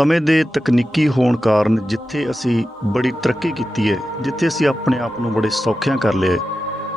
ਸਮੇਂ ਦੇ ਤਕਨੀਕੀ ਹੋਣ ਕਾਰਨ ਜਿੱਥੇ ਅਸੀਂ ਬੜੀ ਤਰੱਕੀ ਕੀਤੀ ਹੈ ਜਿੱਥੇ ਅਸੀਂ ਆਪਣੇ ਆਪ ਨੂੰ ਬੜੇ ਸੌਖਿਆਂ ਕਰ ਲਿਆ ਹੈ,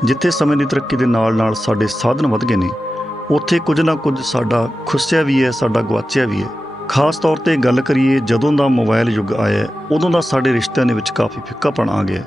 ਜਿੱਥੇ ਸਮੇਂ ਦੀ ਤਰੱਕੀ ਦੇ ਨਾਲ ਨਾਲ ਸਾਡੇ ਸਾਧਨ ਵਧ ਗਏ ਨੇ ਉੱਥੇ ਕੁਝ ਨਾ ਕੁਝ ਸਾਡਾ ਖੁੱਸਿਆ ਵੀ ਹੈ ਸਾਡਾ ਗਵਾਚਿਆ ਵੀ ਹੈ। ਖਾਸ ਤੌਰ ਤੇ ਗੱਲ ਕਰੀਏ ਜਦੋਂ ਦਾ ਮੋਬਾਈਲ ਯੁੱਗ ਆਇਆ ਉਦੋਂ ਦਾ ਸਾਡੇ ਰਿਸ਼ਤਿਆਂ ਦੇ ਵਿੱਚ ਕਾਫੀ ਫਿੱਕਾਪਣ ਆ ਗਿਆ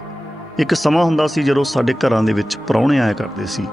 ਇੱਕ ਸਮਾਂ ਹੁੰਦਾ ਸੀ ਜਦੋਂ ਸਾਡੇ ਘਰਾਂ ਦੇ ਵਿੱਚ ਪ੍ਰਾਹੁਣੇ ਆਇਆ ਕਰਦੇ ਸੀ।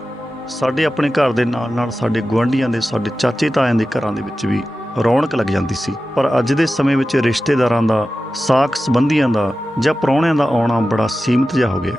ਸਾਡੇ ਆਪਣੇ ਘਰ ਦੇ ਨਾਲ ਨਾਲ ਸਾਡੇ ਗੁਆਂਢੀਆਂ ਦੇ, ਸਾਡੇ ਚਾਚੇ ਤਾਇਆਂ ਦੇ ਘਰਾਂ ਦੇ ਵਿੱਚ ਵੀ ਰੌਣਕ ਲੱਗ ਜਾਂਦੀ ਸੀ। ਪਰ ਅੱਜ ਦੇ ਸਮੇਂ ਵਿੱਚ ਰਿਸ਼ਤੇਦਾਰਾਂ ਦਾ ਸਾਕ ਸੰਬੰਧੀਆਂ ਦਾ ਜਾਂ ਪ੍ਰਾਹੁਣਿਆਂ ਦਾ ਆਉਣਾ ਬੜਾ ਸੀਮਿਤ ਜਿਹਾ ਹੋ ਗਿਆ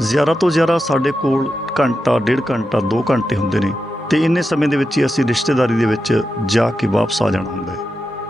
ਜ਼ਿਆਦਾ ਤੋਂ ਜ਼ਿਆਦਾ ਸਾਡੇ ਕੋਲ ਘੰਟਾ, ਡੇਢ ਘੰਟਾ 2 ਘੰਟੇ ਹੁੰਦੇ ਨੇ ਤੇ ਇੰਨੇ ਸਮੇਂ ਦੇ ਵਿੱਚ ਹੀ ਅਸੀਂ ਰਿਸ਼ਤੇਦਾਰੀ ਦੇ ਵਿੱਚ ਜਾ ਕੇ ਵਾਪਸ ਆ ਜਾਣਾ ਹੁੰਦਾ ਹੈ।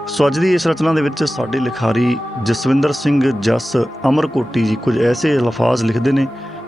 ਸੋ ਅੱਜ ਦੀ ਇਸ ਰਚਨਾ ਦੇ ਵਿੱਚ ਸਾਡੇ ਲਿਖਾਰੀ ਜਸਵਿੰਦਰ ਸਿੰਘ ਜਸ ਅਮਰਕੋਟੀ ਜੀ ਕੁਝ ਐਸੇ ਅਲਫਾਜ਼ ਲਿਖਦੇ ਨੇ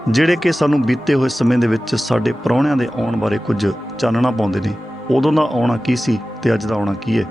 ਜਿਹੜੇ ਕਿ ਸਾਨੂੰ ਬੀਤੇ ਹੋਏ ਸਮੇਂ ਦੇ ਵਿੱਚ ਸਾਡੇ ਪ੍ਰਾਹੁਣਿਆਂ ਦੇ ਆਉਣ ਬਾਰੇ ਕੁਝ ਚਾਨਣਾ ਪਾਉਂਦੇ ਨੇ, ਉਦੋਂ ਦਾ ਆਉਣਾ ਕੀ ਸੀ ਤੇ ਅੱਜ ਦਾ ਆਉਣਾ ਕੀ ਹੈ?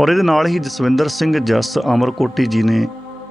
ਔਰ ਇਹਦੇ ਨਾਲ ਹੀ ਜਸਵਿੰਦਰ ਸਿੰਘ ਜਸ ਅਮਰਕੋਟੀ ਜੀ ਨੇ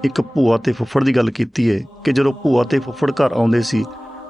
ਇੱਕ ਭੂਆ ਤੇ ਫੁੱਫੜ ਦੀ ਗੱਲ ਕੀਤੀ ਹੈ ਕਿ ਜਦੋਂ ਭੂਆ ਤੇ ਫੁੱਫੜ ਘਰ ਆਉਂਦੇ ਸੀ,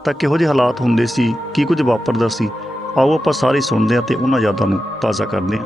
ਤਾਂ ਕਿਹੋ ਜਿਹੇ ਹਾਲਾਤ ਹੁੰਦੇ ਸੀ, ਕੀ ਕੁਝ ਵਾਪਰਦਾ ਸੀ, ਆਓ ਆਪਾਂ ਸਾਰੇ ਸੁਣਦੇ ਹਾਂ ਤੇ ਉਹਨਾਂ ਯਾਦਾਂ ਨੂੰ ਤਾਜ਼ਾ ਕਰਦੇ ਹਾਂ।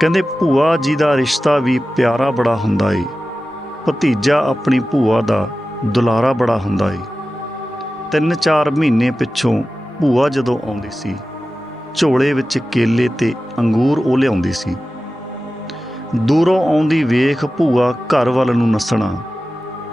ਕਹਿੰਦੇ, ਭੂਆ ਜੀ ਦਾ ਰਿਸ਼ਤਾ ਵੀ ਪਿਆਰਾ ਬੜਾ ਹੁੰਦਾ ਏ, ਭਤੀਜਾ ਆਪਣੀ ਭੂਆ ਦਾ ਦੁਲਾਰਾ ਬੜਾ ਹੁੰਦਾ ਏ। ਤਿੰਨ ਚਾਰ ਮਹੀਨੇ ਪਿੱਛੋਂ ਭੂਆ ਜਦੋਂ ਆਉਂਦੀ ਸੀ, ਝੋਲੇ ਵਿੱਚ ਕੇਲੇ ਤੇ ਅੰਗੂਰ ਉਹ ਲਿਆਉਂਦੀ ਸੀ। ਦੂਰੋਂ ਆਉਂਦੀ ਵੇਖ ਭੂਆ ਘਰ ਵੱਲ ਨੂੰ ਨੱਸਣਾ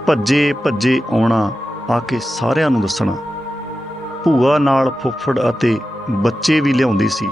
ਭੱਜੇ ਭੱਜੇ ਆਉਣਾ, ਆ ਕੇ ਸਾਰਿਆਂ ਨੂੰ ਦੱਸਣਾ। ਭੂਆ ਨਾਲ ਫੁੱਫੜ ਅਤੇ ਬੱਚੇ ਵੀ ਲਿਆਉਂਦੀ ਸੀ।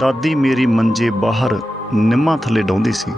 ਦਾਦੀ ਮੇਰੀ ਮੰਜੇ ਬਾਹਰ ਨਿੰਮਾ ਥੱਲੇ ਡਾਉਂਦੀ ਸੀ।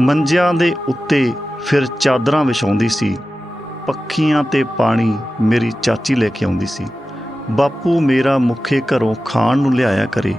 ਮੰਜਿਆਂ ਦੇ ਉੱਤੇ ਫਿਰ ਚਾਦਰਾਂ ਵਿਛਾਉਂਦੀ ਸੀ। ਪੱਖੀਆਂ ਤੇ ਪਾਣੀ ਮੇਰੀ ਚਾਚੀ ਲੈ ਕੇ ਆਉਂਦੀ ਸੀ। ਬਾਪੂ ਮੇਰਾ ਮੁੱਖੇ ਘਰੋਂ ਖਾਣ ਨੂੰ ਲਿਆਇਆ ਕਰੇ,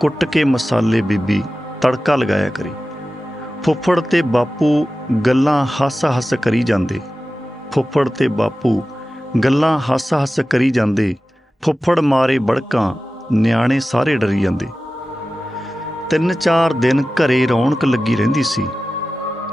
ਕੁੱਟ ਕੇ ਮਸਾਲੇ ਬੀਬੀ ਤੜਕਾ ਲਗਾਇਆ ਕਰੇ। ਫੁੱਫੜ ਤੇ ਬਾਪੂ ਗੱਲਾਂ ਹੱਸ-ਹੱਸ ਕਰੀ ਜਾਂਦੇ। ਫੁੱਫੜ ਤੇ ਬਾਪੂ ਗੱਲਾਂ ਹੱਸ-ਹੱਸ ਕਰੀ ਜਾਂਦੇ। ਫੁੱਫੜ ਮਾਰੇ ਬੜਕਾਂ, ਨਿਆਣੇ ਸਾਰੇ ਡਰੀ ਜਾਂਦੇ। ਤਿੰਨ ਚਾਰ ਦਿਨ ਘਰੇ ਰੌਣਕ ਲੱਗੀ ਰਹਿੰਦੀ ਸੀ।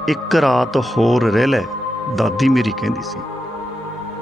ਇੱਕ ਰਾਤ ਹੋਰ ਰਹਿ ਲੈ। ਦਾਦੀ ਮੇਰੀ ਕਹਿੰਦੀ ਸੀ,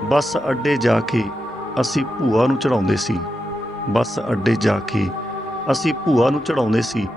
ਬੱਸ ਅੱਡੇ ਜਾ ਕੇ ਅਸੀਂ ਭੂਆ ਨੂੰ ਚੜਾਉਂਦੇ ਸੀ। ਬੱਸ ਅੱਡੇ ਜਾ ਕੇ ਅਸੀਂ ਭੂਆ ਨੂੰ ਚੜਾਉਂਦੇ ਸੀ।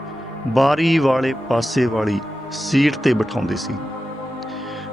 ਬਾਰੀ ਵਾਲੇ ਪਾਸੇ ਵਾਲੀ ਸੀਟ ਤੇ ਬਿਠਾਉਂਦੇ ਸੀ।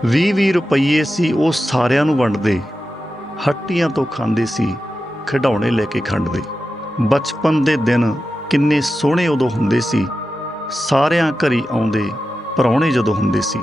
20-20 ਰੁਪਏ ਸੀ ਉਹ ਸਾਰਿਆਂ ਨੂੰ ਵੰਡਦੇ। ਹੱਟੀਆਂ ਤੋਂ ਖਾਂਦੇ ਸੀ, ਖਿਡੌਣੇ ਲੈ ਕੇ ਖੰਡਦੇ। ਬਚਪਨ ਦੇ ਦਿਨ ਕਿੰਨੇ ਸੋਹਣੇ ਉਦੋਂ ਹੁੰਦੇ ਸੀ। ਸਾਰਿਆਂ ਘਰੀ ਆਉਂਦੇ ਪਰੌਣੇ ਜਦੋਂ ਹੁੰਦੇ ਸੀ।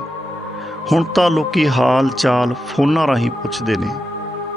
ਹੁਣ ਤਾਂ ਲੋਕੀ ਹਾਲ ਚਾਲ ਫੋਨਾਂ ਰਾਹੀਂ ਪੁੱਛਦੇ ਨੇ।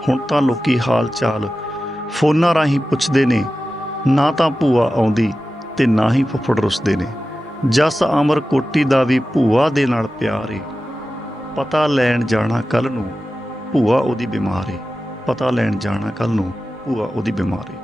ਹੁਣ ਤਾਂ ਲੋਕੀ ਹਾਲ ਚਾਲ ਫੋਨਾਂ ਰਾਹੀਂ ਪੁੱਛਦੇ ਨੇ। ਨਾ ਤਾਂ ਭੂਆ ਆਉਂਦੀ ਤੇ ਨਾ ਹੀ ਫੁੱਫੜ ਰੁੱਸਦੇ ਨੇ। ਜਸ ਅਮਰ ਕੋਟੀ ਦਾ ਵੀ ਭੂਆ ਦੇ ਨਾਲ ਪਿਆਰ ਏ। ਪਤਾ ਲੈਣ ਜਾਣਾ ਕੱਲ ਨੂੰ ਭੂਆ ਉਹਦੀ ਬਿਮਾਰ ਏ। ਪਤਾ ਲੈਣ ਜਾਣਾ ਕੱਲ ਨੂੰ ਭੂਆ ਉਹਦੀ ਬਿਮਾਰ ਏ।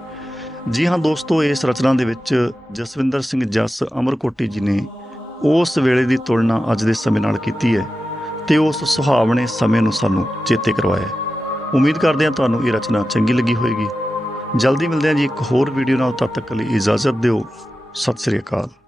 ਜੀ ਹਾਂ ਦੋਸਤੋ, ਇਸ ਰਚਨਾ ਦੇ ਵਿੱਚ ਜਸਵਿੰਦਰ ਸਿੰਘ ਜਸ ਅਮਰਕੋਟੀ ਜੀ ਨੇ ਉਸ ਵੇਲੇ ਦੀ ਤੁਲਨਾ ਅੱਜ ਦੇ ਸਮੇਂ ਨਾਲ ਕੀਤੀ ਹੈ। ਤੇ ਉਸ ਸੁਹਾਵਣੇ ਸਮੇਂ ਨੂੰ ਸਾਨੂੰ ਚੇਤੇ ਕਰਵਾਇਆ। ਉਮੀਦ ਕਰਦੇ ਹਾਂ ਤੁਹਾਨੂੰ ਇਹ ਰਚਨਾ ਚੰਗੀ ਲੱਗੀ ਹੋਵੇਗੀ। ਜਲਦੀ ਮਿਲਦੇ ਹਾਂ ਜੀ ਇੱਕ ਹੋਰ ਵੀਡੀਓ ਨਾਲ, ਤਦ ਤੱਕ ਲਈ ਇਜਾਜ਼ਤ ਦਿਓ। ਸਤਿ ਸ੍ਰੀ ਅਕਾਲ।